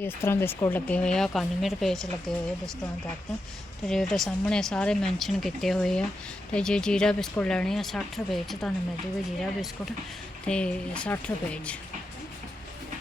ਇਸ ਤਰ੍ਹਾਂ ਬਿਸਕੁਟ ਲੱਗੇ ਹੋਏ ਆ 91 ਰੁਪਏ ਚ ਲੱਗੇ ਹੋਏ ਆ ਬਿਸਕੁਟਾਂ ਦੇ ਪੈਕਟ ਤੇ ਰੇਟ ਸਾਹਮਣੇ ਸਾਰੇ ਮੈਂਸ਼ਨ ਕੀਤੇ ਹੋਏ ਆ। ਤੇ ਜੇ ਜੀਰਾ ਬਿਸਕੁਟ ਲੈਣੇ ਆ 60 ਰੁਪਏ ਚ ਤੁਹਾਨੂੰ ਮਿਲ ਜੂਗਾ ਜੀਰਾ ਬਿਸਕੁਟ। ਤੇ 60 ਰੁਪਏ ਚ,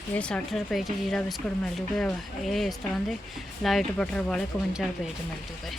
ਇਹ 60 ਰੁਪਏ ਚ ਜੀਰਾ ਬਿਸਕੁਟ ਮਿਲ ਜੂਗਾ। ਇਹ ਇਸ ਤਰ੍ਹਾਂ ਦੇ ਲਾਈਟ ਬਟਰ ਵਾਲੇ 51 ਰੁਪਏ ਚ ਮਿਲ ਜੂਗਾ।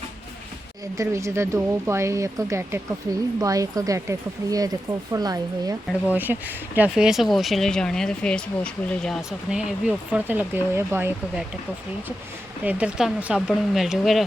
ਇੱਧਰ ਵਿੱਚ ਜਿਹਦਾ ਦੋ ਬਾਏ ਇੱਕ ਗੈਟ ਇੱਕ ਫ੍ਰੀ ਬਾਏ ਇੱਕ ਗੈਟ ਇੱਕ ਫ੍ਰੀ ਹੈ ਦੇਖੋ ਉੱਪਰ ਲਾਏ ਹੋਏ ਆ। ਹੈਂਡ ਵਾਸ਼ ਜਾਂ ਫੇਸ ਵਾਸ਼ ਲੈ ਜਾਣੇ ਆ ਤੇ ਫੇਸ ਵਾਸ਼ ਵੀ ਲੈ ਜਾ ਸਕਦੇ ਆ। ਇਹ ਵੀ ਉੱਪਰ ਤੇ ਲੱਗੇ ਹੋਏ ਆ ਬਾਏ ਇੱਕ ਗੈਟ ਇੱਕ ਫ੍ਰੀ ਚ। ਤੇ ਇੱਧਰ ਤੁਹਾਨੂੰ ਸਾਬਣ ਵੀ ਮਿਲ ਜੂਗਾ।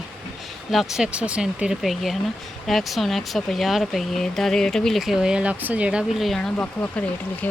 ਲਕਸ 137 ਰੁਪਏ ਹੈ ਨਾ ਐਕਸਨ 150 ਰੁਪਏ ਦਾ ਰੇਟ ਵੀ ਲਿਖੇ ਹੋਏ ਆ। ਲਕਸ ਜਿਹੜਾ ਵੀ ਲੈ ਜਾਣਾ, ਵੱਖ-ਵੱਖ ਰੇਟ ਲਿਖੇ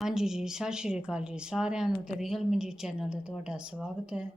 ਹਾਂਜੀ ਜੀ, ਸਤਿ ਸ਼੍ਰੀ ਅਕਾਲ ਜੀ ਸਾਰਿਆਂ ਨੂੰ ਤੇ ਰੀਅਲ ਮਨਜੀਤ ਚੈਨਲ ਤੇ ਤੁਹਾਡਾ ਸਵਾਗਤ ਹੈ।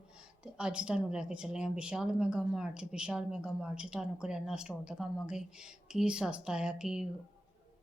ਤੇ ਅੱਜ ਤੁਹਾਨੂੰ ਲੈ ਕੇ ਚੱਲੇ ਹਾਂ ਵਿਸ਼ਾਲ ਮੈਗਾ ਮਾਰਟ। 'ਚ ਵਿਸ਼ਾਲ ਮੈਗਾ ਮਾਰਟ 'ਚ ਤੁਹਾਨੂੰ ਕਰਿਆਨਾ ਸਟੋਰ ਦਿਖਾਵਾਂਗੇ, ਕੀ ਸਸਤਾ ਆ, ਕੀ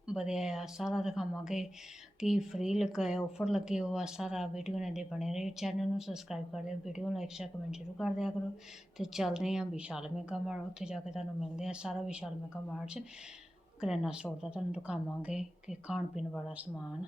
ਵਧੀਆ ਆ, ਸਾਰਾ ਦਿਖਾਵਾਂਗੇ, ਕੀ ਫ੍ਰੀ ਲੱਗਾ ਹੈ ਆਫਰ ਲੱਗੇ ਹੋ ਸਾਰਾ ਵੀਡੀਓ ਨਾਲ ਦੇ ਬਣੇ ਰਹੇ। ਚੈਨਲ ਨੂੰ ਸਬਸਕ੍ਰਾਈਬ ਕਰ ਦਿਓ ਵੀਡੀਓ ਲਾਈਕ ਸ਼ੇਅਰ ਕਮੈਂਟ ਜ਼ਰੂਰ ਕਰ ਦਿਆ ਕਰੋ। ਤੇ ਚੱਲਦੇ ਹਾਂ ਵਿਸ਼ਾਲ ਮੈਗਾ ਮਾਰਟ, ਉੱਥੇ ਜਾ ਕੇ ਤੁਹਾਨੂੰ ਮਿਲਦੇ ਆ ਸਾਰਾ ਵਿਸ਼ਾਲ ਮੈਗਾ ਮਾਰਟ 'ਚ। ਕਰਿਆਨਾ ਸਟੋਰ ਦਾ ਤੁਹਾਨੂੰ ਦਿਖਾਵਾਂਗੇ ਕਿ ਖਾਣ ਪੀਣ ਵਾਲਾ ਸਮਾਨ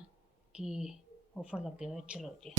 ਕੀ ਆਫਰ ਲੱਗੇ ਹੋਏ ਚਲੋ ਜੀ।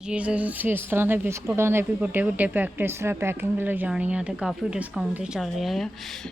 ਜੇ ਤੁਸੀਂ ਇਸ ਤਰ੍ਹਾਂ ਦੇ ਬਿਸਕੁਟਾਂ ਦੇ ਵੀ ਵੱਡੇ ਵੱਡੇ ਪੈਕਟ ਇਸ ਤਰ੍ਹਾਂ ਪੈਕਿੰਗ ਲੈ ਜਾਣੀ ਆ ਤੇ ਕਾਫੀ ਡਿਸਕਾਊਂਟ ਤੇ ਚੱਲ ਰਿਹਾ ਆ।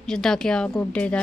ਜਿੱਦਾਂ ਕਿ ਆ ਗੁੱਡੇ ਦਾ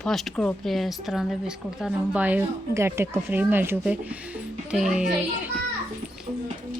ਫਸਟ ਕਰੋਪ ਦੇ ਇਸ ਤਰ੍ਹਾਂ ਦੇ ਬਿਸਕੁਟ ਤੁਹਾਨੂੰ ਬਾਏ ਗੈਟ ਇੱਕ ਫ੍ਰੀ ਮਿਲ ਜੂਗੇ। ਤੇ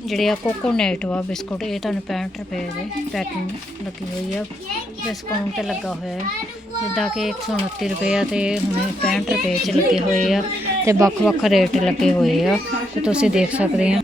ਜਿਹੜੇ ਆ ਕੋਕੋਨਟ ਵਾ ਬਿਸਕੁਟ, ਇਹ ਤੁਹਾਨੂੰ 65 ਰੁਪਏ ਦੇ ਪੈਕਿੰਗ ਲੱਗੀ ਹੋਈ ਆ। ਡਿਸਕਾਊਂਟ ਤੇ ਲੱਗਾ ਹੋਇਆ ਹੈ ਜਿੱਦਾਂ ਕਿ 129 ਰੁਪਏ ਆ ਤੇ ਹੁਣ 65 ਰੁਪਏ ਚ ਲੱਗੇ ਹੋਏ ਆ ਤੇ ਵੱਖ-ਵੱਖ ਰੇਟ ਲੱਗੇ ਹੋਏ ਆ। ਤੇ ਤੁਸੀਂ ਦੇਖ ਸਕਦੇ ਆ।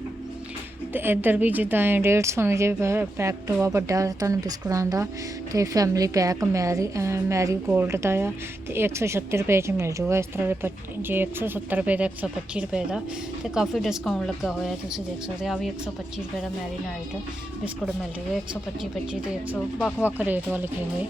ਤੇ ਇੱਧਰ ਵੀ ਜਿੱਦਾਂ ਇਹ 150 ਜੇ ਪੈਕਟ ਵਾ ਵੱਡਾ ਤੁਹਾਨੂੰ ਬਿਸਕੁਟਾਂ ਦਾ ਤੇ family pack Marie Marie gold ਦਾ ਆ ਤੇ 136 ਰੁਪਏ ਚ ਮਿਲ ਜੂਗਾ ਇਸ ਤਰ੍ਹਾਂ ਦੇ ਪੱਚ- ਜੇ 170 ਰੁਪਏ ਦਾ 125 ਰੁਪਏ ਦਾ ਤੇ ਕਾਫੀ ਡਿਸਕਾਊਂਟ ਲੱਗਾ ਹੋਇਆ ਤੁਸੀਂ ਦੇਖ ਸਕਦੇ ਆ। ਵੀ 125 ਰੁਪਏ ਦਾ ਮੈਰੀ ਨਾਈਟ ਬਿਸਕੁਟ ਮਿਲ ਜਾਊਗਾ 125 25 ਤੇ 100 ਵੱਖ-ਵੱਖ ਰੇਟ ਵਾ ਲਿਖੇ ਹੋਏ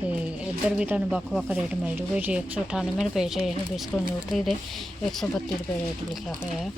ਤੇ ਇੱਧਰ ਵੀ ਤੁਹਾਨੂੰ ਵੱਖ-ਵੱਖ ਰੇਟ ਮਿਲ ਜੂਗੇ, ਜੇ 198 ਰੁਪਏ ਚ ਇਹ ਬਿਸਕੁਟ ਨਿਊਟਰੀ ਦੇ 132 ਰੁਪਏ ਰੇਟ ਲਿਖਿਆ ਹੋਇਆ ਹੈ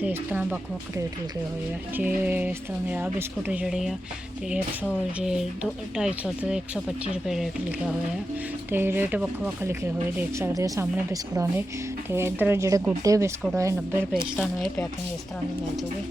ਤੇ ਇਸ ਤਰ੍ਹਾਂ ਵੱਖ-ਵੱਖ ਰੇਟ ਲਿਖੇ ਹੋਏ ਆ। ਜੇ ਇਸ ਤਰ੍ਹਾਂ ਦੇ ਆ ਬਿਸਕੁਟ ਜਿਹੜੇ ਆ, ਤੇ 100 ਜੇ ਦੋ 250 ਤੇ 125 ਰੁਪਏ ਰੇਟ ਲਿਖਿਆ ਹੋਇਆ ਹੈ। ਤੇ ਰੇਟ ਵੱਖ-ਵੱਖ ਲਿਖੇ ਹੋਏ ਦੇਖ ਸਕਦੇ ਹੋ ਸਾਹਮਣੇ ਬਿਸਕੁਟਾਂ ਦੇ। ਤੇ ਇੱਧਰ ਜਿਹੜੇ ਗੁੱਡੇ ਬਿਸਕੁਟ ਆ, ਇਹ 90 ਰੁਪਏ 'ਚ ਤੁਹਾਨੂੰ ਇਹ ਪੈਕਿੰਗ ਇਸ ਤਰ੍ਹਾਂ ਦੀ ਮਿਲ ਜੂਗੀ।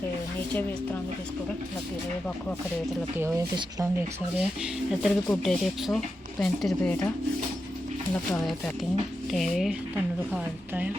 ਤੇ ਨੀਚੇ ਵੀ ਇਸ ਤਰ੍ਹਾਂ ਦੇ ਬਿਸਕੁਟ ਲੱਗੇ ਹੋਏ ਵੱਖ-ਵੱਖ ਰੇਟ ਲੱਗੇ ਹੋਏ ਬਿਸਕੁਟਾਂ ਦੇ ਦੇਖ ਸਕਦੇ ਆ ਇੱਧਰ ਵੀ ਗੁੱਡੇ ਦੇ 135 ਰੁਪਏ ਦਾ ਲੱਗਾ ਹੋਇਆ ਪੈਕਿੰਗ। ਤੇ ਤੁਹਾਨੂੰ ਦਿਖਾ ਦਿੱਤਾ ਹੈ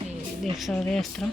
ਤੇ ਦੇਖ ਸਕਦੇ ਆ ਇਸ ਤਰ੍ਹਾਂ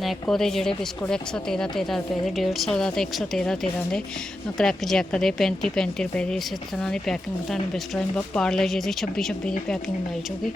ਨੈਕੋ ਦੇ ਜਿਹੜੇ ਬਿਸਕੁਟ 113 13 ਰੁਪਏ ਦੇ 150 ਦਾ ਤੇ 113 13 ਦੇ ਕਰੈਕ ਜੈਕ ਦੇ 35 35 ਰੁਪਏ ਦੀ, ਇਸ ਤਰ੍ਹਾਂ ਦੀ ਪੈਕਿੰਗ ਤੁਹਾਨੂੰ ਬਿਸਕੁਟ ਦੀ ਪਾਰਲੇ ਜੀ ਦੀ 26 26 ਦੀ ਪੈਕਿੰਗ ਮਿਲ ਜੂਗੀ।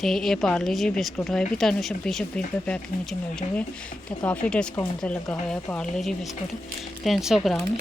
ਤੇ ਇਹ ਪਾਰਲੇ ਜੀ ਬਿਸਕੁਟ ਹੋਏ ਵੀ ਤੁਹਾਨੂੰ 26 26 ਰੁਪਏ ਪੈਕਿੰਗ 'ਚ ਮਿਲ ਜੂਗੇ। ਤੇ ਕਾਫੀ ਡਿਸਕਾਊਂਟ ਤੇ ਲੱਗਾ ਹੋਇਆ ਪਾਰਲੇ ਜੀ ਬਿਸਕੁਟ 300 ਗ੍ਰਾਮ।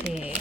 ਤੇ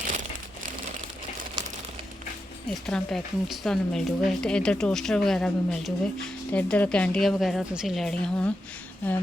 ਇਸ ਤਰ੍ਹਾਂ ਪੈਕਿੰਗ 'ਚ ਤੁਹਾਨੂੰ ਮਿਲ ਜੂਗਾ ਤੇ ਇੱਧਰ ਟੋਸਟਰ ਵਗੈਰਾ ਵੀ ਮਿਲ ਜੂਗੇ ਤੇ ਇੱਧਰ ਕੈਂਡੀਆਂ ਵਗੈਰਾ ਤੁਸੀਂ ਲੈਣੀਆਂ ਹੋਣ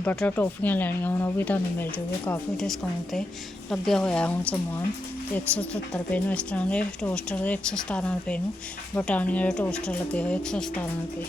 ਬਟਰ ਟੋਫੀਆਂ ਲੈਣੀਆਂ ਹੋਣ, ਉਹ ਵੀ ਤੁਹਾਨੂੰ ਮਿਲ ਜੂਗੇ ਕਾਫੀ ਡਿਸਕਾਊਂਟ ਤੇ ਲੱਗਿਆ ਹੋਇਆ ਹੁਣ ਸਮਾਨ ਤੇ 170 ਰੁਪਏ ਨੂੰ ਇਸ ਤਰ੍ਹਾਂ ਦੇ ਟੋਸਟਰ ਦੇ 117 ਰੁਪਏ ਨੂੰ ਬਟਾਨੀਆ ਦੇ ਟੋਸਟਰ ਲੱਗੇ ਹੋਏ 117 ਰੁਪਏ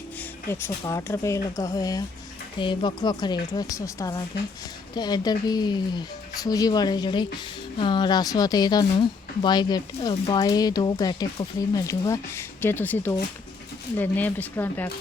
ਤੇ 161 ਰੁਪਏ ਲੱਗਾ ਹੋਇਆ ਆ ਤੇ ਵੱਖ ਵੱਖ ਰੇਟ ਵਾ 117 ਰੁਪਏ ਤੇ ਇੱਧਰ ਵੀ ਸੂਜੀ ਵਾਲੇ ਜਿਹੜੇ, ਅਹ, ਰਸਵਾ ਤੇ ਤੁਹਾਨੂੰ ਬਾਏ ਗੈਟ ਬਾਏ ਦੋ ਗੈਟ ਇੱਕ ਫ੍ਰੀ ਮਿਲ ਜੂਗਾ। ਜੇ ਤੁਸੀਂ ਦੋ ਲੈਂਦੇ ਆ ਬਿਸਕੁਟਾਂ ਪੈਕਟ,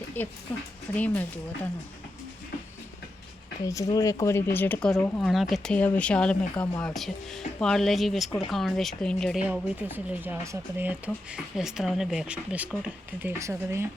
ਤੇ ਇੱਕ ਫ੍ਰੀ ਮਿਲ ਜੂਗਾ ਤੁਹਾਨੂੰ। ਤੇ ਜ਼ਰੂਰ ਇੱਕ ਵਾਰੀ ਵਿਜ਼ਿਟ ਕਰੋ ਆਣਾ ਕਿੱਥੇ ਆ ਵਿਸ਼ਾਲ ਮੇਗਾ ਮਾਰਟ 'ਚ। ਪਾਰਲੇ ਜੀ ਬਿਸਕੁਟ ਖਾਣ ਦੇ ਸ਼ੌਕੀਨ ਜਿਹੜੇ ਆ, ਉਹ ਵੀ ਤੁਸੀਂ ਲੈ ਜਾ ਸਕਦੇ ਆ ਇੱਥੋਂ। ਇਸ ਤਰ੍ਹਾਂ ਦੇ ਬੈਕ ਬਿਸਕੁਟ ਤੇ ਦੇਖ ਸਕਦੇ ਆ।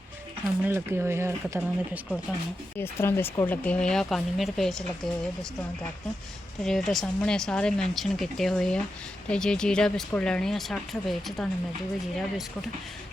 ਸਾਹਮਣੇ ਲੱਗੇ ਹੋਏ ਆ, ਹਰ ਇੱਕ ਤਰ੍ਹਾਂ ਦੇ ਬਿਸਕੁਟ ਤੁਹਾਨੂੰ। ਇਸ ਤਰ੍ਹਾਂ ਬਿਸਕੁਟ ਲੱਗੇ ਹੋਏ ਆ 91 ਰੁਪਏ 'ਚ ਲੱਗੇ ਹੋਏ ਆ ਬਿਸਕੁਟਾਂ ਤੱਕ ਪੈਕਟ। ਤੇ ਰੇਟ ਸਾਹਮਣੇ ਸਾਰੇ ਮੈਂਸ਼ਨ ਕੀਤੇ ਹੋਏ ਆ। ਤੇ ਜੇ ਜੀਰਾ ਬਿਸਕੁਟ ਲੈਣੇ ਆ 60 ਰੁਪਏ 'ਚ ਤੁਹਾਨੂੰ ਮਿਲ ਜੂਗਾ ਜੀਰਾ ਬਿਸਕੁਟ।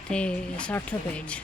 ਤੇ 60 ਰੁਪਏ 'ਚ।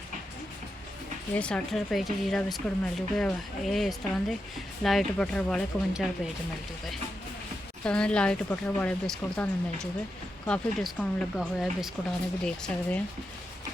ਇਹ 60 ਰੁਪਏ ਚ ਜੀਰਾ ਬਿਸਕੁਟ ਮਿਲ ਜੂਗਾ, ਇਹ ਇਸ ਤਰ੍ਹਾਂ ਦੇ ਲਾਈਟ ਬਟਰ ਵਾਲੇ 51 ਰੁਪਏ ਚ ਮਿਲ ਜੂਗੇ। ਇਸ ਤਰ੍ਹਾਂ ਦੇ ਲਾਈਟ ਬਟਰ ਵਾਲੇ ਬਿਸਕੁਟ ਤੁਹਾਨੂੰ ਮਿਲ ਜੂਗੇ। ਕਾਫੀ ਡਿਸਕਾਊਂਟ ਲੱਗਾ ਹੋਇਆ ਹੈ ਬਿਸਕੁਟਾਂ ਦੇ, ਵੀ ਦੇਖ ਸਕਦੇ ਆ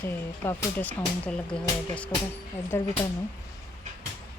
ਤੇ ਕਾਫੀ ਡਿਸਕਾਊਂਟ ਤੇ ਲੱਗੇ ਹੋਏ ਬਿਸਕੁਟ। ਇੱਧਰ ਵੀ ਤੁਹਾਨੂੰ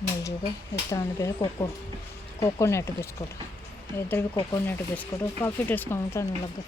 ਮਿਲ ਜੂਗਾ, ਇਸ ਤਰ੍ਹਾਂ ਦੇ ਬਿਸਕੁਟ ਕੋਕੋ ਕੋਕੋਨਟ ਬਿਸਕੁਟ। ਇੱਧਰ ਵੀ ਕੋਕੋਨਟ ਬਿਸਕੁਟ। ਕਾਫੀ ਡਿਸਕਾਊਂਟ ਤੁਹਾਨੂੰ ਲੱਗ,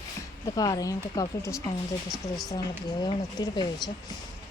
ਦਿਖਾ ਰਹੇ ਹਾਂ ਕਿ ਕਾਫੀ ਡਿਸਕਾਊਂਟ ਦੇ ਬਿਸਕੁਟ ਇਸ ਤਰ੍ਹਾਂ ਲੱਗੇ ਹੋਏ ਆ 29 ਰੁਪਏ ਵਿੱਚ।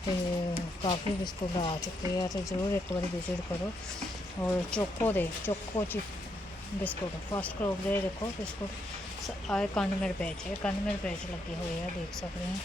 ਤੇ ਕਾਫੀ ਬਿਸਕੁਟ ਆ ਚੁੱਕੇ ਆ ਤੇ ਜ਼ਰੂਰ ਇੱਕ ਵਾਰੀ ਵਿਜ਼ਿਟ ਕਰੋ। ਔਰ ਚੋਕੋ ਦੇ, ਚੋਕੋ ਚਿਪ ਬਿਸਕੁਟ ਫਸਟ ਕ੍ਰੋਪ ਦੇ ਦੇਖੋ ਬਿਸਕੁਟ। ਸ- ਆਹ 91 ਰੁਪਏ ਚ ਇਹ 91 ਰੁਪਏ ਚ ਲੱਗੇ ਹੋਏ ਆ, ਦੇਖ ਸਕਦੇ ਹੋ।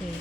ਤੇ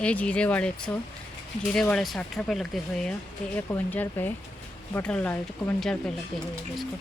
ਇਹ ਜੀਰੇ ਵਾਲੇ 100 ਜੀਰੇ ਵਾਲੇ 60 ਰੁਪਏ ਲੱਗੇ ਹੋਏ ਆ ਤੇ ਇਹ 51 ਰੁਪਏ ਬਟਰ ਲਾਈਟ 51 ਰੁਪਏ ਲੱਗੇ ਹੋਏ ਆ ਬਿਸਕੁਟ।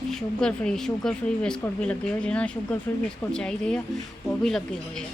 ਤੇ sugar free sugar free biscuit ਵੀ ਲੱਗੇ ਹੋਏ ਜਿਹਨਾਂ ਸ਼ੂਗਰ ਫ੍ਰੀ ਬਿਸਕੁਟ ਚਾਹੀਦੇ ਆ, ਉਹ ਵੀ ਲੱਗੇ ਹੋਏ ਆ।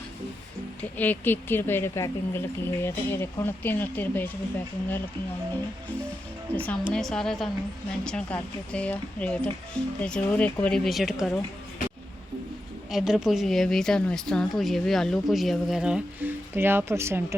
ਤੇ ਇੱਕ 21 ਰੁਪਏ ਦੇ ਪੈਕਿੰਗ ਲੱਗੀ ਹੋਈ ਆ, ਤੇ ਇਹ ਦੇਖੋ 29 29 ਰੁਪਏ ਚ ਵੀ ਪੈਕਿੰਗ ਲੱਗੀਆਂ ਹੋਈਆਂ ਆ। ਤੇ ਸਾਹਮਣੇ ਸਾਰੇ ਤੁਹਾਨੂੰ ਮੈਂਸ਼ਨ ਕਰ ਦਿੱਤੇ ਆ ਰੇਟ, ਤੇ ਜ਼ਰੂਰ ਇੱਕ ਵਾਰੀ ਵਿਜ਼ਿਟ ਕਰੋ। ਇੱਧਰ ਭੁਜੀਏ ਵੀ, ਤੁਹਾਨੂੰ ਇਸ ਤਰ੍ਹਾਂ ਭੁਜੀਏ ਵੀ, ਆਲੂ ਭੁਜੀਆ ਵਗੈਰਾ 50%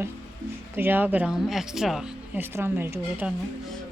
50 ਗ੍ਰਾਮ ਐਕਸਟਰਾ ਇਸ ਤਰ੍ਹਾਂ ਮਿਲ ਜੂਗੇ ਤੁਹਾਨੂੰ।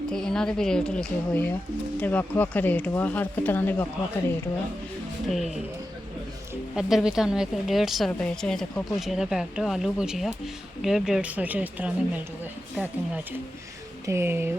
ਤੇ ਇਹਨਾਂ ਦੇ ਵੀ ਰੇਟ ਲਿਖੇ ਹੋਏ ਆ। ਤੇ ਵੱਖ-ਵੱਖ ਰੇਟ ਵਾ, ਹਰ ਇੱਕ ਤਰ੍ਹਾਂ ਦੇ ਵੱਖ-ਵੱਖ ਰੇਟ ਵਾ। ਤੇ ਇੱਧਰ ਵੀ ਤੁਹਾਨੂੰ ਇੱਕ 150 ਰੁਪਏ ਚ, ਇਹ ਦੇਖੋ ਭੁਜੀਆ ਦਾ ਪੈਕਟ, ਆਲੂ ਭੁਜੀਆ 1.5 150 ਚ ਇਸ ਤਰ੍ਹਾਂ ਦੇ ਮਿਲ ਜੂਗੇ ਪੈਕਿੰਗਾਂ ਚ। ਤੇ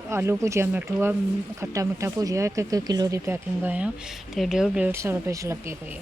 ਆਲੂ ਭੁਜੀਆ ਮਿੱਠੂ ਆ, ਖੱਟਾ ਮਿੱਠਾ ਭੁਜੀਆ, ਇੱਕ ਇੱਕ ਕਿਲੋ ਦੀ ਪੈਕਿੰਗ ਆ ਤੇ 1.5 150 ਰੁਪਏ ਚ ਲੱਗੀ ਹੋਈ ਆ।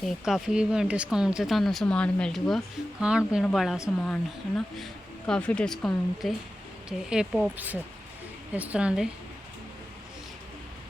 ਤੇ ਕਾਫੀ ਡਿਸਕਾਊਂਟ ਤੇ ਤੁਹਾਨੂੰ ਸਮਾਨ ਮਿਲ ਜੂਗਾ। ਖਾਣ ਪੀਣ ਵਾਲਾ ਸਮਾਨ ਹੈ ਨਾ ਕਾਫੀ ਡਿਸਕਾਊਂਟ ਤੇ ਤੇ ਇਹ ਪੌਪਸ ਇਸ ਤਰ੍ਹਾਂ ਦੇ।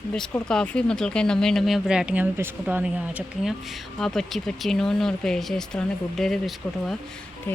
ਬਿਸਕੁਟ ਕਾਫੀ ਮਤਲਬ ਕਿ ਨਵੇਂ ਨਵੀਆਂ ਵੈਰਾਈਟੀਆਂ ਵੀ ਬਿਸਕੁਟਾਂ ਦੀਆਂ ਆ ਚੁੱਕੀਆਂ। ਆ 25 25 9 9 ਰੁਪਏ 'ਚ ਇਸ ਤਰ੍ਹਾਂ ਦੇ ਗੁੱਡੇ ਦੇ ਬਿਸਕੁਟ ਵਾ। ਤੇ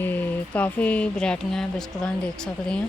ਕਾਫੀ ਵੈਰਾਈਟੀਆਂ ਬਿਸਕੁਟਾਂ ਦੇਖ ਸਕਦੇ ਆ।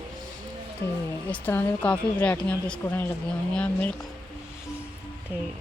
ਤੇ ਇਸ ਤਰ੍ਹਾਂ ਦੇ ਕਾਫੀ ਵੈਰਾਈਟੀਆਂ ਬਿਸਕੁਟਾਂ ਲੱਗੀਆਂ ਹੋਈਆਂ ਮਿਲਕ ਤੇ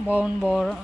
ਬੌਨ ਬੌਰ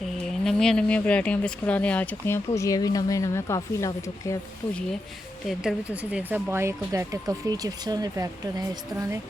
ਤੇ ਨਵੀਆਂ ਨਵੀਆਂ ਵੈਰਾਈਟੀਆਂ ਬਿਸਕੁਟਾਂ ਦੇ ਆ ਚੁੱਕੀਆਂ। ਭੁਜੀਏ ਵੀ ਨਵੇਂ ਨਵੇਂ ਕਾਫੀ ਲੱਗ ਚੁੱਕੇ ਆ ਭੁਜੀਏ। ਤੇ ਇੱਧਰ ਵੀ ਤੁਸੀਂ ਦੇਖ ਸਕਦੇ ਬਾਈ ਇੱਕ ਗੈਟ ਇੱਕ ਫ੍ਰੀ ਚਿਪਸਾਂ ਦੇ ਪੈਕਟ ਨੇ, ਇਸ ਤਰ੍ਹਾਂ ਦੇ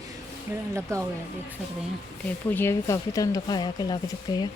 ਜਿਹੜਾ ਲੱਗਾ ਹੋਇਆ ਦੇਖ ਸਕਦੇ ਆ ਤੇ ਭੁਜੀਏ ਵੀ ਕਾਫੀ ਤੁਹਾਨੂੰ ਦਿਖਾਇਆ ਕਿ ਲੱਗ ਚੁੱਕੇ ਆ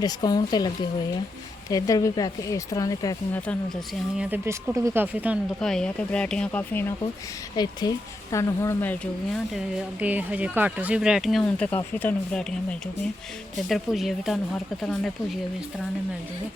ਡਿਸਕਾਊਂਟ ਤੇ ਲੱਗੇ ਹੋਏ ਆ। ਤੇ ਇੱਧਰ ਵੀ ਪੈਕ ਇਸ ਤਰ੍ਹਾਂ ਦੇ ਪੈਕਿੰਗਾਂ ਤੁਹਾਨੂੰ ਦੱਸੀਆਂ ਹੋਈਆਂ ਤੇ ਬਿਸਕੁਟ ਵੀ ਕਾਫੀ ਤੁਹਾਨੂੰ ਦਿਖਾਏ ਆ ਕਿ ਵੈਰਾਈਟੀਆਂ ਕਾਫੀ ਇਹਨਾਂ ਕੋਲ ਇੱਥੇ ਤੁਹਾਨੂੰ ਹੁਣ ਮਿਲ ਜੂਗੀਆਂ ਤੇ ਅੱਗੇ ਹਜੇ ਘੱਟ ਸੀ ਵੈਰਾਈਟੀਆਂ ਹੁਣ ਤੇ ਕਾਫੀ ਤੁਹਾਨੂੰ ਵੈਰਾਈਟੀਆਂ ਮਿਲ ਜੂਗੀਆਂ ਤੇ ਇੱਧਰ ਭੁਜੀਆ ਵੀ ਤੁਹਾਨੂੰ ਹਰ ਇੱਕ ਤਰ੍ਹਾਂ ਦੇ ਭੁਜੀਏ ਵੀ ਇਸ ਤਰ੍ਹਾਂ ਦੇ ਮਿਲ ਜੂਗੇ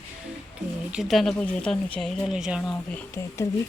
ਤੇ ਜਿੱਦਾਂ ਦਾ ਭੁਜੀਆ ਤੁਹਾਨੂੰ ਚਾਹੀਦਾ ਲੈ ਜਾਣਾ ਹੋਵੇ ਤੇ ਇੱਧਰ ਵੀ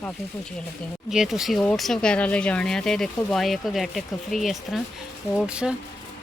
ਕਾਫੀ ਭੁਜੀਏ ਲੱਗੇ ਹੋਏ। ਜੇ ਤੁਸੀਂ ਓਟਸ ਵਗੈਰਾ ਲੈ ਜਾਣੇ ਆ ਤੇ ਦੇਖੋ ਬਾਏ ਇੱਕ ਗੈਟ ਇੱਕ ਫ੍ਰੀ ਇਸ ਤਰ੍ਹਾਂ ਓਟਸ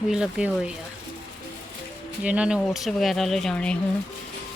ਵੀ ਲੱਗੇ ਹੋਏ ਆ। ਜਿਨ੍ਹਾਂ ਨੇ ਓਟਸ ਵਗੈਰਾ ਲਿਜਾਣੇ ਹੋਣ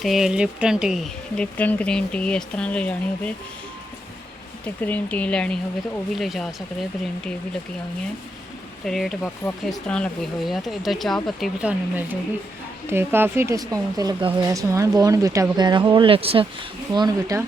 ਤੇ Lipton tea, Lipton green tea ਇਸ ਤਰ੍ਹਾਂ ਲਿਜਾਣੀ ਹੋਵੇ ਤੇ ਗ੍ਰੀਨ ਟੀ ਲੈਣੀ ਹੋਵੇ ਤਾਂ ਉਹ ਵੀ ਲਿਜਾ ਸਕਦੇ ਆ, ਗ੍ਰੀਨ ਟੀ ਵੀ ਲੱਗੀਆਂ ਹੋਈਆਂ ਤੇ ਰੇਟ ਵੱਖ-ਵੱਖ ਇਸ ਤਰ੍ਹਾਂ ਲੱਗੇ ਹੋਏ ਆ ਤੇ ਇੱਧਰ ਚਾਹ ਪੱਤੀ ਵੀ ਤੁਹਾਨੂੰ ਮਿਲ ਜੂਗੀ ਤੇ ਕਾਫੀ ਡਿਸਕਾਊਂਟ ਤੇ ਲੱਗਾ ਹੋਇਆ ਸਮਾਨ, ਬੋਨ ਬੀਟਾ ਵਗੈਰਾ ਹੋਰਲਿਕਸ ਬੋਨ ਬੀਟਾ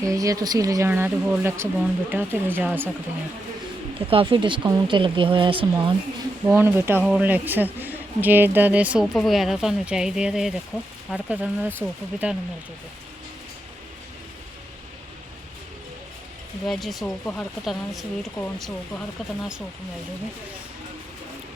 ਤੇ ਜੇ ਤੁਸੀਂ ਲਿਜਾਣਾ ਤੇ ਹੋਰਲਿਕਸ ਬੋਨ ਬੀਟਾ ਤੇ ਲਿਜਾ ਸਕਦੇ ਆ ਤੇ ਕਾਫੀ ਡਿਸਕਾਊਂਟ ਤੇ ਲੱਗੇ ਹੋਇਆ ਸਮਾਨ, ਬੋਨ ਬੀਟਾ ਹੋਰਲਿਕਸ ਜੇ ਇਦਾਂ ਦੇ ਸੂਪ ਵਗੈਰਾ ਤੁਹਾਨੂੰ ਚਾਹੀਦੇ ਆ ਤੇ ਇਹ ਦੇਖੋ, ਹਰ ਇੱਕ ਤਰ੍ਹਾਂ ਦਾ ਸੂਪ ਵੀ ਤੁਹਾਨੂੰ ਮਿਲ ਜੂਗਾ। ਵੈਜ ਸੂਪ, ਹਰ ਇੱਕ ਤਰ੍ਹਾਂ ਦਾ ਸਵੀਟ ਕੋਰਨ ਸੂਪ, ਹਰ ਇੱਕ ਤਰ੍ਹਾਂ ਦਾ ਸੂਪ ਮਿਲ ਜੂਗੇ।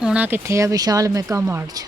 ਆਉਣਾ ਕਿੱਥੇ ਆ? ਵਿਸ਼ਾਲ ਮੈਗਾ ਮਾਰਟ 'ਚ।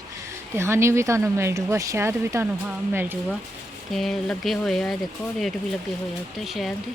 ਤੇ ਹਨੀ ਵੀ ਤੁਹਾਨੂੰ ਮਿਲ ਜੂਗਾ, ਸ਼ਹਿਦ ਵੀ ਤੁਹਾਨੂੰ, ਹਾਂ, ਮਿਲ ਜੂਗਾ। ਤੇ ਲੱਗੇ ਹੋਏ ਆ, ਇਹ ਦੇਖੋ, ਰੇਟ ਵੀ ਲੱਗੇ ਹੋਏ ਆ ਉੱਤੇ ਸ਼ਹਿਦ ਦੇ।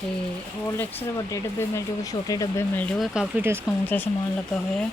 ਤੇ ਹੋਰਲਿਕਸ ਦੇ ਵੱਡੇ ਡੱਬੇ ਮਿਲ ਜੂਗੇ, ਛੋਟੇ ਡੱਬੇ ਮਿਲ ਜੂਗੇ, ਕਾਫੀ ਡਿਸਕਾਊਂਟ ਦਾ ਸਮਾਨ ਲੱਗਾ ਹੋਇਆ। ਹੈ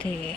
ਤੇ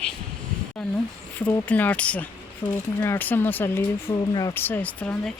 ਤੁਹਾਨੂੰ fruit nuts fruit nuts muesli ਦੇ ਫਰੂਟ ਨਟਸ ਇਸ ਤਰ੍ਹਾਂ ਦੇ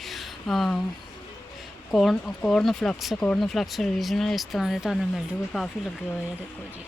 corn corn flakes corn flakes regional ਇਸ ਤਰ੍ਹਾਂ ਦੇ ਤੁਹਾਨੂੰ ਮਿਲ ਜੂਗੇ, ਕਾਫੀ ਲੱਗੇ ਹੋਏ ਆ, ਦੇਖੋ ਜੀ।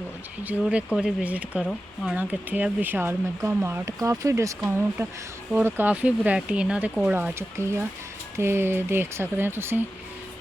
ਲਓ ਜੀ, ਜ਼ਰੂਰ ਇੱਕ ਵਾਰੀ ਵਿਜ਼ਿਟ ਕਰੋ ਆਣਾ ਕਿੱਥੇ ਆ? ਵਿਸ਼ਾਲ ਮੈਗਾ ਮਾਰਟ, ਕਾਫੀ ਡਿਸਕਾਊਂਟ ਔਰ ਕਾਫੀ ਵੈਰਾਈਟੀ ਇਹਨਾਂ ਦੇ ਕੋਲ ਆ ਚੁੱਕੀ ਆ, ਤੇ ਦੇਖ ਸਕਦੇ ਆ ਤੁਸੀਂ,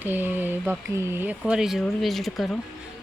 ਤੇ ਬਾਕੀ ਇੱਕ ਵਾਰੀ ਜ਼ਰੂਰ ਵਿਜ਼ਿਟ ਕਰੋ।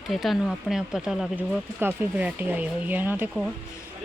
ਤੇ ਤੁਹਾਨੂੰ ਆਪਣੇ ਆਪ ਪਤਾ ਲੱਗ ਜਾਊਗਾ ਕਿ ਕਾਫੀ ਵੈਰਾਈਟੀ ਆਈ ਹੋਈ ਹੈ ਇਹਨਾਂ ਦੇ ਕੋਲ।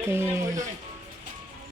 ਤੇ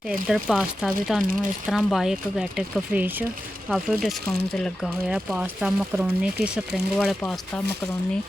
ਤੇ ਇੱਧਰ ਪਾਸਤਾ ਵੀ ਤੁਹਾਨੂੰ ਇਸ ਤਰ੍ਹਾਂ ਬਾਏ ਇੱਕ ਗੈਟ ਇੱਕ ਫ੍ਰੀ 'ਚ ਕਾਫੀ ਡਿਸਕਾਊਂਟ ਤੇ ਲੱਗਾ ਹੋਇਆ ਪਾਸਤਾ, ਮਕਰੋਨੀ, ਕੀ ਸਪਰਿੰਗ ਵਾਲੇ ਪਾਸਤਾ, ਮਕਰੋਨੀ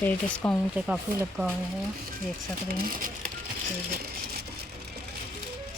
ਤੇ ਡਿਸਕਾਊਂਟ ਤੇ ਕਾਫੀ ਲੱਗਾ ਹੋਇਆ ਹੈ, ਦੇਖ ਸਕਦੇ ਹੋ। ਤੇ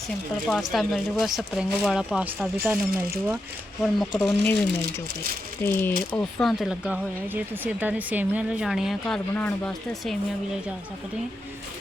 ਸਿੰਪਲ ਪਾਸਤਾ ਮਿਲ ਜੂਗਾ, ਸਪਰਿੰਗ ਵਾਲਾ ਪਾਸਤਾ ਵੀ ਤੁਹਾਨੂੰ ਮਿਲ ਜੂਗਾ ਔਰ ਮਕਰੋਨੀ ਵੀ ਮਿਲ ਜੂਗੀ। ਤੇ ਆਫਰਾਂ ਤੇ ਲੱਗਾ ਹੋਇਆ ਜੇ ਤੁਸੀਂ ਇਦਾਂ ਦੀ ਸੇਮੀਆਂ ਲੈ ਜਾਣੀਆਂ ਘਰ ਬਣਾਉਣ ਵਾਸਤੇ, ਸੇਮੀਆਂ ਵੀ ਲੈ ਜਾ ਸਕਦੇ ਆ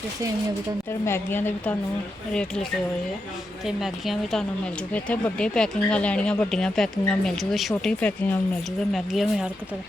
ਤੇ ਸੇਮੀਆਂ ਵੀ ਤੁਹਾਨੂੰ ਮੈਗੀਆਂ ਦੇ ਵੀ ਤੁਹਾਨੂੰ ਰੇਟ ਲਿਖੇ ਹੋਏ ਆ। ਤੇ ਮੈਗੀਆਂ ਵੀ ਤੁਹਾਨੂੰ ਮਿਲ ਜੂਗੇ। ਇੱਥੇ ਵੱਡੇ ਪੈਕਿੰਗਾਂ ਲੈਣੀਆਂ, ਵੱਡੀਆਂ ਪੈਕਿੰਗਾਂ ਮਿਲ ਜੂਗੇ ਛੋਟੀ ਪੈਕਿੰਗਾਂ ਮਿਲ ਜੂਗੇ ਮੈਗੀਆਂ ਵੀ ਹਰ ਇੱਕ ਤਰ੍ਹਾਂ,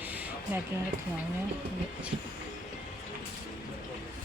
ਮੈਗੀਆਂ ਰੱਖੀਆਂ ਹੋਈਆਂ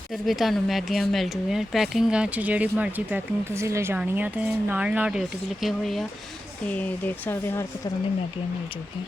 ਇੱਧਰ ਵੀ ਤੁਹਾਨੂੰ ਮੈਗੀਆਂ ਮਿਲ ਜੂਗੀਆਂ। ਪੈਕਿੰਗਾਂ 'ਚ ਜਿਹੜੀ ਮਰਜ਼ੀ ਪੈਕਿੰਗ ਤੁਸੀਂ ਲਿਜਾਣੀ ਆ ਤੇ ਨਾਲ ਨਾਲ ਰੇਟ ਵੀ ਲਿਖੇ ਹੋਏ ਆ ਤੇ ਦੇਖ ਸਕਦੇ ਹਰ ਇੱਕ ਤਰ੍ਹਾਂ ਦੀ ਮੈਗੀਆਂ ਮਿਲ ਜੂਗੀਆਂ।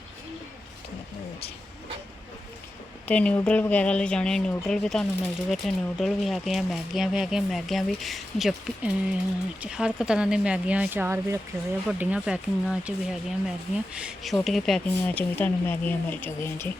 ਤੇ ਨਿਊਡਲ ਵਗੈਰਾ ਲੈ ਜਾਣੇ ਨਿਊਡਲ ਵੀ ਤੁਹਾਨੂੰ ਮਿਲ ਜੂਗਾ ਇੱਥੇ। ਨਿਊਡਲ ਵੀ ਹੈਗੇ ਆ, ਮੈਗੀਆਂ ਵੀ ਹੈਗੀਆਂ। ਮੈਗੀਆਂ ਵੀ ਜੱਪੀ ਹਰ ਇੱਕ ਤਰ੍ਹਾਂ ਦੀ ਮੈਗੀਆਂ ਚਾਰ ਵੀ ਰੱਖੇ ਹੋਏ ਆ। ਵੱਡੀਆਂ ਪੈਕਿੰਗਾਂ 'ਚ ਵੀ ਹੈਗੀਆਂ ਮੈਗੀਆਂ। ਛੋਟੀਆਂ ਪੈਕਿੰਗਾਂ 'ਚ ਵੀ ਤੁਹਾਨੂੰ ਮੈਗੀਆਂ ਮਿਲ ਜੂਗੀਆਂ ਜੀ।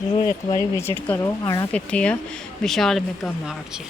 ਜ਼ਰੂਰ ਇੱਕ ਵਾਰੀ ਵਿਜ਼ਿਟ ਕਰੋ। ਆਣਾ ਕਿੱਥੇ ਆ? ਵਿਸ਼ਾਲ ਮੈਗਾ ਮਾਰਟ 'ਚ।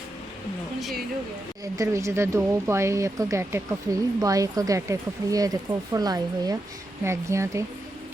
ਇੱਧਰ ਵੀ ਜਿੱਦਾਂ ਦੋ ਬਾਏ ਇੱਕ ਗੈਟ ਇੱਕ ਫ੍ਰੀ ਬਾਏ ਇੱਕ ਗੈਟ ਇੱਕ ਫ੍ਰੀ ਹੈ ਦੇਖੋ ਆਫਰ ਲਾਏ ਹੋਏ ਆ ਮੈਗੀਆਂ ਤੇ।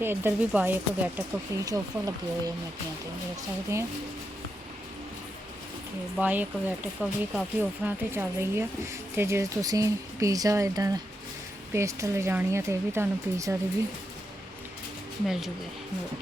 ਤੇ ਇੱਧਰ ਵੀ ਬਾਏ ਇੱਕ ਗੈਟ ਇੱਕ ਫ੍ਰੀ ਚ ਆਫਰ ਲੱਗੇ ਹੋਏ ਆ ਮੈਟੀਆਂ ਤੇ, ਦੇਖ ਸਕਦੇ ਆ। ਤੇ ਬਾਏ ਇੱਕ ਗੈਟ ਇੱਕ ਵੀ ਕਾਫੀ ਆਫਰਾਂ ਤੇ ਚੱਲ ਰਹੀ ਆ। ਤੇ ਜੇ ਤੁਸੀਂ ਪੀਜ਼ਾ ਇਦਾਂ ਪੇਸਟ ਲਿਜਾਣੀ ਆ, ਤੇ ਇਹ ਵੀ ਤੁਹਾਨੂੰ ਪੀਜ਼ਾ ਦੀ ਵੀ ਮਿਲ ਜੂਗੇ। ਲਓ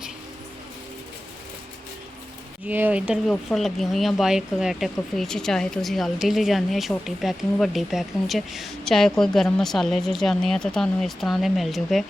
ਇਹ ਇੱਧਰ ਵੀ ਆਫਰ ਲੱਗੀਆਂ ਹੋਈਆਂ ਬਾਏ ਇੱਕ ਗੈਟ ਇੱਕ ਫ੍ਰੀ ਚ, ਚਾਹੇ ਤੁਸੀਂ ਹਲਦੀ ਲੈ ਜਾਂਦੇ ਆ, ਛੋਟੀ ਪੈਕਿੰਗ ਵੱਡੀ ਪੈਕਿੰਗ ਚ, ਚਾਹੇ ਕੋਈ ਗਰਮ ਮਸਾਲੇ ਚ ਜਾਂਦੇ ਆ, ਤਾਂ ਤੁਹਾਨੂੰ ਇਸ ਤਰ੍ਹਾਂ ਦੇ ਮਿਲ ਜੂਗੇ।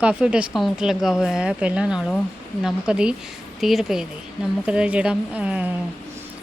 ਕਾਫੀ ਡਿਸਕਾਊਂਟ ਲੱਗਾ ਹੋਇਆ ਹੈ, ਪਹਿਲਾਂ ਨਾਲੋਂ ਨਮਕ ਦੀ 30 ਰੁਪਏ ਦੀ। ਨਮਕ ਦਾ ਜਿਹੜਾ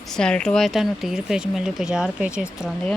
ਸੈਲਟ ਵਾ ਤੁਹਾਨੂੰ 30 ਰੁਪਏ ਚ ਮਿਲੂ 50 ਰੁਪਏ ਚ ਇਸ ਤਰ੍ਹਾਂ ਦੇ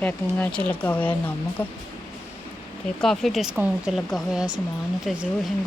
ਪੈਕਿੰਗਾਂ ਚ ਲੱਗਾ ਹੋਇਆ ਨਮਕ। ਤੇ ਕਾਫੀ ਡਿਸਕਾਊਂਟ ਤੇ ਲੱਗਾ ਹੋਇਆ ਸਮਾਨ ਤੇ ਜ਼ਰੂਰ ਹਿੰਗ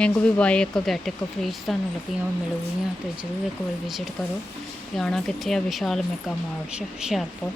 ਹਿੰਗ ਵੀ ਬਾਏ ਇੱਕ ਗੈਟ ਇੱਕ ਫ੍ਰੀ ਤੁਹਾਨੂੰ ਲੱਗੀਆਂ ਹੋਈਆਂ ਮਿਲੂਗੀਆਂ ਤੇ ਜ਼ਰੂਰ ਇੱਕ ਵਾਰ ਵਿਜ਼ਿਟ ਕਰੋ। ਤੇ ਆਉਣਾ ਕਿੱਥੇ ਆ? Vishal mega mart, Hoshiarpur.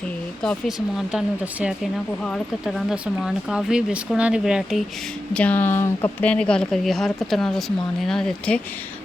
ਤੇ ਕਾਫੀ ਸਮਾਨ ਤੁਹਾਨੂੰ ਦੱਸਿਆ ਕਿ ਇਹਨਾਂ ਕੋਲ ਹਰ ਇੱਕ ਤਰ੍ਹਾਂ ਦਾ ਸਮਾਨ, ਕਾਫੀ ਬਿਸਕੁਟਾਂ ਦੀ ਵੈਰਾਈਟੀ ਜਾਂ ਕੱਪੜਿਆਂ ਦੀ ਗੱਲ ਕਰੀਏ, ਹਰ ਇੱਕ ਤਰ੍ਹਾਂ ਦਾ ਸਮਾਨ ਇਹਨਾਂ ਦੇ ਇੱਥੇ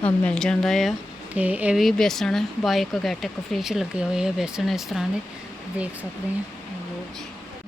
ਮਿਲ ਜਾਂਦਾ ਆ। ਤੇ ਇਹ ਵੀ ਬੇਸਣ ਬਾਏ ਇੱਕ ਗੈਟ ਇੱਕ ਫ੍ਰੀ 'ਚ ਲੱਗੇ ਹੋਏ ਆ ਬੇਸਣ ਇਸ ਤਰ੍ਹਾਂ ਦੇ, ਦੇਖ ਸਕਦੇ ਆ।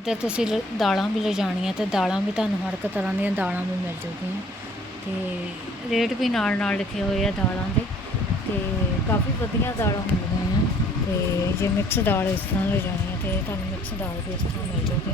ਜੀ ਤੁਸੀਂ ਲ- ਦਾਲਾਂ ਵੀ ਲਿਜਾਣੀਆਂ ਤਾਂ ਦਾਲਾਂ ਵੀ ਤੁਹਾਨੂੰ ਹਰ ਇੱਕ ਤਰ੍ਹਾਂ ਦੀਆਂ ਦਾਲਾਂ ਵੀ ਮਿਲ ਜੂਗੀਆਂ। ਅਤੇ ਰੇਟ ਵੀ ਨਾਲ ਨਾਲ ਲਿਖੇ ਹੋਏ ਆ ਦਾਲਾਂ ਦੇ। ਅਤੇ ਕਾਫੀ ਵਧੀਆ ਦਾਲਾਂ ਹੁੰਦੀਆਂ ਆ ਤੇ ਜੇ ਮਿਕਸ ਦਾਲ ਇਸ ਤਰ੍ਹਾਂ ਲਿਜਾਣੀ ਹੈ ਤਾਂ ਤੁਹਾਨੂੰ ਮਿਕਸ ਦਾਲ ਵੀ ਇਸ ਤਰ੍ਹਾਂ ਮਿਲ ਜੂਗੀ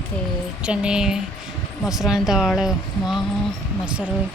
ਅਤੇ ਚਨੇ, ਮਸਰਾਂ ਦੀ ਦਾਲ, ਮਾਂਹ, ਮਸਰ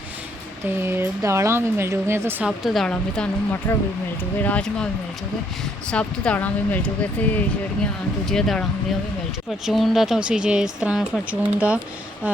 ਤੇ ਦਾਲਾਂ ਵੀ ਮਿਲ ਜੂਗੀਆਂ ਤੇ ਸਬਤ ਦਾਲਾਂ ਵੀ ਤੁਹਾਨੂੰ, ਮਟਰ ਵੀ ਮਿਲ ਜੂਗੇ ਰਾਜਮਾ ਵੀ ਮਿਲ ਜੂਗੇ, ਸਬਤ ਦਾਲਾਂ ਵੀ ਮਿਲ ਜੂਗੇ ਤੇ ਜਿਹੜੀਆਂ ਦੂਜੀਆਂ ਦਾਲਾਂ ਹੁੰਦੀਆਂ ਉਹ ਵੀ ਮਿਲ ਜੂ ਫਰਚੂਨ ਦਾ ਤੁਸੀਂ ਜੇ ਇਸ ਤਰ੍ਹਾਂ ਫਰਚੂਨ ਦਾ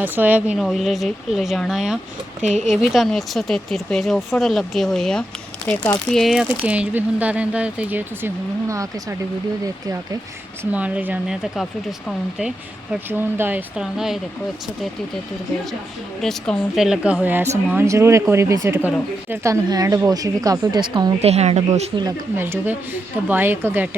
ਸੋਇਆਬੀਨ ਆਇਲ ਲਿਜਾਣਾ ਆ ਤੇ ਇਹ ਵੀ ਤੁਹਾਨੂੰ 133 ਰੁਪਏ ਦੇ ਆਫਰ ਲੱਗੇ ਹੋਏ ਆ। ਤੇ ਕਾਫੀ ਇਹ ਆ ਕਿ ਚੇਂਜ ਵੀ ਹੁੰਦਾ ਰਹਿੰਦਾ ਹੈ ਤੇ ਜੇ ਤੁਸੀਂ ਹੁਣ ਹੁਣ ਆ ਕੇ ਸਾਡੀ ਵੀਡੀਓ ਦੇਖ ਕੇ ਆ ਕੇ ਸਮਾਨ ਲੈ ਜਾਂਦੇ ਆ ਤਾਂ ਕਾਫੀ ਡਿਸਕਾਊਂਟ ਤੇ ਫਰਚੂਨ ਦਾ ਇਸ ਤਰ੍ਹਾਂ ਦਾ ਇਹ ਦੇਖੋ 133 33 ਰੁਪਏ ਚ ਡਿਸਕਾਊਂਟ ਤੇ ਲੱਗਾ ਹੋਇਆ ਹੈ ਸਮਾਨ, ਜ਼ਰੂਰ ਇੱਕ ਵਾਰੀ ਵਿਜ਼ਿਟ ਕਰੋ। ਤੇ ਤੁਹਾਨੂੰ ਹੈਂਡ ਵਾਸ਼ ਵੀ ਕਾਫੀ ਡਿਸਕਾਊਂਟ ਤੇ ਹੈਂਡ ਵਾਸ਼ ਵੀ ਲੱਗ, ਮਿਲ ਜੂਗੇ। ਤੇ ਬਾਏ ਇੱਕ ਗੈਟ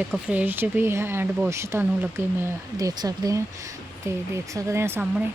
ਇੱਕ ਫ੍ਰੇਜ ਚ ਵੀ ਹੈਂਡ ਵਾਸ਼ ਤੁਹਾਨੂੰ ਲੱਗੇ ਮੈਂ ਦੇਖ ਸਕਦੇ ਆ ਤੇ ਦੇਖ ਸਕਦੇ ਆ ਸਾਹਮਣੇ।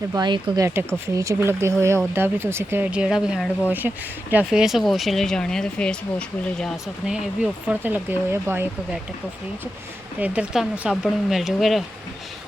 ਤੇ ਬਾਈ ਇੱਕ ਗੈਟ ਇੱਕ ਫ੍ਰੀ ਚ ਵੀ ਲੱਗੇ ਹੋਏ ਆ ਉੱਦਾਂ ਵੀ ਤੁਸੀਂ ਕਿ ਜਿਹੜਾ ਵੀ ਹੈਂਡ ਵਾਸ਼ ਜਾਂ ਫੇਸ ਵਾਸ਼ ਲੈ ਜਾਣੇ ਆ ਤੇ ਫੇਸ ਵਾਸ਼ ਵੀ ਲੈ ਜਾ ਸਕਦੇ ਆ। ਇਹ ਵੀ ਉੱਪਰ ਤੇ ਲੱਗੇ ਹੋਏ ਆ, ਬਾਈ ਇੱਕ ਗੈਟ ਇੱਕ ਫ੍ਰੀ ਚ ਤੇ ਇੱਧਰ ਤੁਹਾਨੂੰ ਸਾਬਣ ਵੀ ਮਿਲ ਜੂਗਾ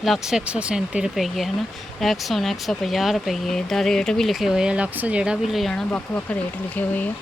ਲਕਸ 137 ਰੁਪਏ ਹੈ ਨਾ ਐਕਸਨ 150 ਰੁਪਏ ਦਾ ਰੇਟ ਵੀ ਲਿਖੇ ਹੋਏ ਆ ਲਕਸ ਜਿਹੜਾ ਵੀ ਲੈ ਜਾਣਾ ਵੱਖ-ਵੱਖ ਰੇਟ ਲਿਖੇ ਹੋਏ ਆ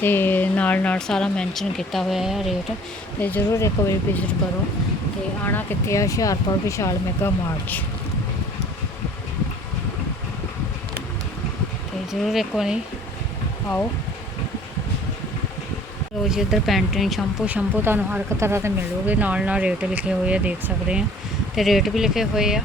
ਤੇ ਨਾਲ ਨਾਲ ਸਾਰਾ ਮੈਂਸ਼ਨ ਕੀਤਾ ਹੋਇਆ ਆ ਰੇਟ ਤੇ ਜ਼ਰੂਰ ਇੱਕ ਵਾਰੀ ਵਿਜ਼ਿਟ ਕਰੋ ਤੇ ਆਣਾ ਕਿੱਥੇ ਆ, ਹੁਸ਼ਿਆਰਪੁਰ ਵਿਸ਼ਾਲ ਮੈਗਾ ਮਾਰਚ ਤੇ ਜ਼ਰੂਰ ਇੱਕ ਵਾਰੀ ਆਓ। ਲੋ ਜੀ ਇੱਧਰ ਪੈਂਟਿਨ ਸ਼ੈਂਪੂ ਸ਼ੈਂਪੂ ਤੁਹਾਨੂੰ ਹਰ ਇੱਕ ਤਰ੍ਹਾਂ ਦੇ ਮਿਲੂਗੇ। ਨਾਲ ਨਾਲ ਰੇਟ ਲਿਖੇ ਹੋਏ ਆ, ਦੇਖ ਸਕਦੇ ਆ। ਤੇ ਰੇਟ ਵੀ ਲਿਖੇ ਹੋਏ ਆ।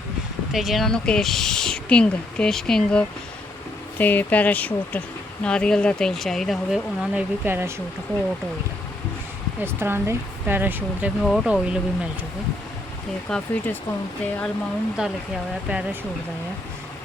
ਤੇ ਜਿਹਨਾਂ ਨੂੰ ਕੇਸ਼ ਕਿੰਗ ਕੇਸ਼ ਕਿੰਗ ਤੇ ਪੈਰਾਸ਼ੂਟ ਨਾਰੀਅਲ ਦਾ ਤੇਲ ਚਾਹੀਦਾ ਹੋਵੇ, ਉਹਨਾਂ ਨੂੰ ਵੀ ਪੈਰਾਸ਼ੂਟ ਹੋਟ ਆਇਲ ਇਸ ਤਰ੍ਹਾਂ ਦੇ ਪੈਰਾਸ਼ੂਟ ਦੇ ਵੀ ਹੋਟ ਆਇਲ ਵੀ ਮਿਲ ਜੂਗਾ। ਤੇ ਕਾਫੀ ਡਿਸਕਾਊਂਟ ਤੇ ਅਲਮਾਉਂਟ ਦਾ ਲਿਖਿਆ ਹੋਇਆ ਪੈਰਾਸ਼ੂਟ ਦਾ ਆ।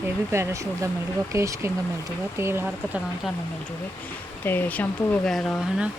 ਤੇ ਇਹ ਵੀ ਪੈਰਾਸ਼ੂਟ ਦਾ ਮਿਲ ਜੂਗਾ, ਕੇਸ਼ ਕਿੰਗ ਮਿਲ ਜੂਗਾ, ਤੇਲ ਹਰ ਇੱਕ ਤਰ੍ਹਾਂ ਤੁਹਾਨੂੰ ਮਿਲ ਜੂਗੇ ਤੇ ਸ਼ੈਂਪੂ ਵਗੈਰਾ, ਹਨਾ?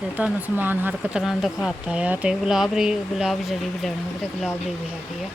ਤੇ ਤੁਹਾਨੂੰ ਸਮਾਨ ਹਰ ਇੱਕ ਤਰ੍ਹਾਂ ਦਿਖਾਤਾ ਆ ਤੇ ਗੁਲਾਬ ਰੀ, ਗੁਲਾਬ ਜੜੀ ਵੀ ਲੈਣੀ ਹੋਵੇ ਤੇ ਗੁਲਾਬ ਦੀ ਵੀ ਹੈਗੀ ਆ।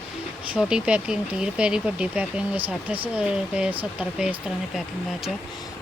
ਛੋਟੀ ਪੈਕਿੰਗ 30 ਰੁਪਏ ਦੀ, ਵੱਡੀ ਪੈਕਿੰਗ 60 ਸ- ਰੁਪਏ 70 ਰੁਪਏ ਇਸ ਤਰ੍ਹਾਂ ਦੀ ਪੈਕਿੰਗਾਂ 'ਚ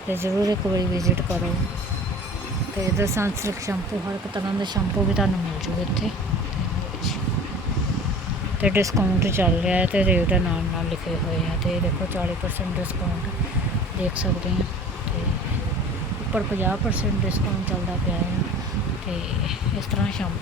ਤੇ ਜ਼ਰੂਰ ਇੱਕ ਵਾਰੀ ਵਿਜ਼ਿਟ ਕਰੋ। ਤੇ ਇਹਦਾ ਸਨਸਿਲਕ ਸ਼ੈਂਪੂ, ਹਰ ਇੱਕ ਤਰ੍ਹਾਂ ਦਾ ਸ਼ੈਂਪੂ ਵੀ ਤੁਹਾਨੂੰ ਮਿਲ ਜੂਗਾ ਇੱਥੇ। ਤੇ ਡਿਸਕਾਊਂਟ ਚੱਲ ਰਿਹਾ ਹੈ ਤੇ ਰੇਟ ਨਾਲ ਨਾਲ ਲਿਖੇ ਹੋਏ ਆ ਤੇ ਦੇਖੋ 40% ਡਿਸਕਾਊਂਟ ਦੇਖ ਸਕਦੇ ਆ ਤੇ ਉੱਪਰ 50% ਡਿਸਕਾਊਂਟ ਚੱਲਦਾ ਪਿਆ ਹੈ ਤੇ ਇਸ ਤਰ੍ਹਾਂ ਸ਼ਾਮ